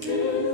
Kill.